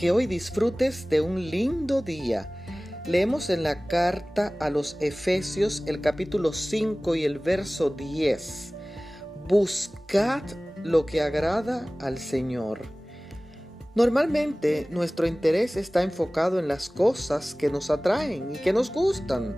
que hoy disfrutes de un lindo día. Leemos en la carta a los Efesios el capítulo 5 y el verso 10. Buscad lo que agrada al Señor. Normalmente nuestro interés está enfocado en las cosas que nos atraen y que nos gustan,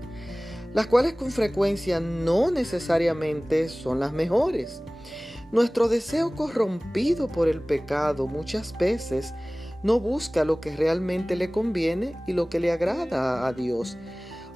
las cuales con frecuencia no necesariamente son las mejores. Nuestro deseo corrompido por el pecado muchas veces no busca lo que realmente le conviene y lo que le agrada a Dios.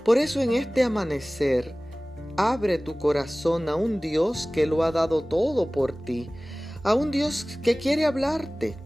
Por eso en este amanecer, abre tu corazón a un Dios que lo ha dado todo por ti, a un Dios que quiere hablarte,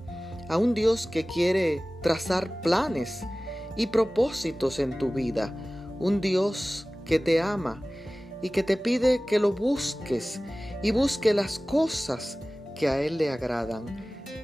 a un Dios que quiere trazar planes y propósitos en tu vida, un Dios que te ama y que te pide que lo busques y busque las cosas que a Él le agradan.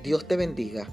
Dios te bendiga.